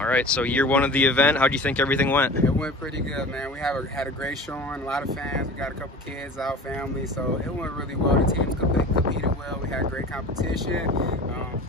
All right, so year one of the event, how do you think everything went? It went pretty good, man. We have a, had a great showing, a lot of fans. We got a couple kids out, family, so it went really well. The teams competed well. We had great competition. Um,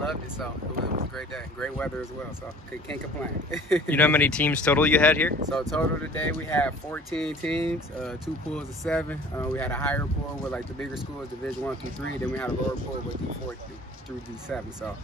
loved it, so it was, it was, a great day. Great weather as well, so can't complain. you know how many teams total you had here? So total today we had 14 teams, uh, two pools of seven. Uh, we had a higher pool with like the bigger schools, Division One through three. Then we had a lower pool with D4 through D7. So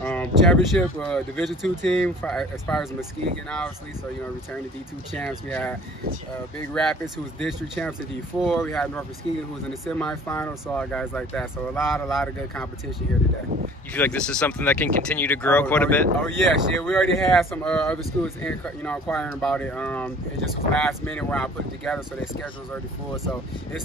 um, championship, uh, Division Two team as far as Muskegon, obviously. So you know, return to D2 champs. We had uh, Big Rapids, who was district champs at D4. We had North Muskegon, who was in the semifinals. So all guys like that. So a lot, a lot of good competition here today. You feel like this is something that can continue to grow oh, quite oh, a bit? Oh yes, yeah. We already had some uh, other schools, in, you know, inquiring about it. Um, it just was last minute where I put it together, so their schedules already full. So it's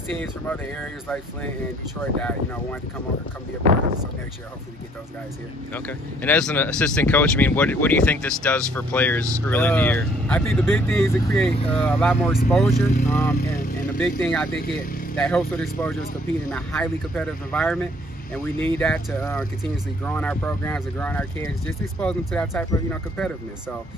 teams from other areas like Flint and Detroit that you know wanted to come over, come be a part of it. So next year, hopefully, we get those guys here. Okay. And as an assistant coach, I mean, what what do you think this does for players early uh, in the year? I think the big thing is to create uh, a lot more exposure, um, and, and the big thing I think it that helps with exposure is compete in a highly competitive environment and we need that to uh, continuously grow in our programs and grow in our kids, just expose them to that type of you know competitiveness. So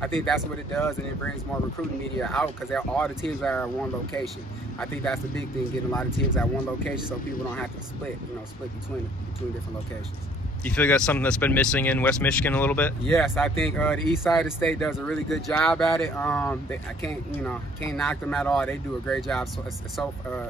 I think that's what it does, and it brings more recruiting media out because all the teams are at one location. I think that's the big thing, getting a lot of teams at one location so people don't have to split, you know, split between between different locations. Do you feel like that's something that's been missing in West Michigan a little bit? Yes, I think uh, the east side of the state does a really good job at it. Um, they, I can't, you know, can't knock them at all. They do a great job. So, so, uh,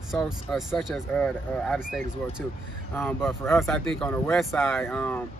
so uh, such as uh, uh, out of state as well too. Um, but for us, I think on the west side, um,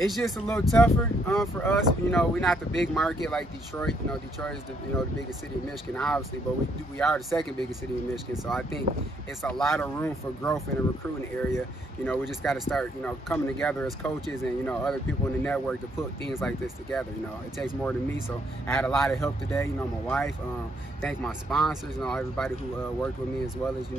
it's just a little tougher um, for us. You know, we're not the big market like Detroit. You know, Detroit is the you know the biggest city in Michigan, obviously, but we we are the second biggest city in Michigan. So I think it's a lot of room for growth in the recruiting area. You know, we just got to start you know coming together as coaches and you know other people in the network to put things like this together. You know, it takes more than me. So I had a lot of help today. You know, my wife. Um, thank my sponsors. You know, everybody who uh, worked with me as well as you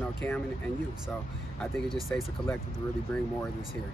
know Cam and, and you. So I think it just takes a collective to really bring more of this here.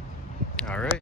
All right.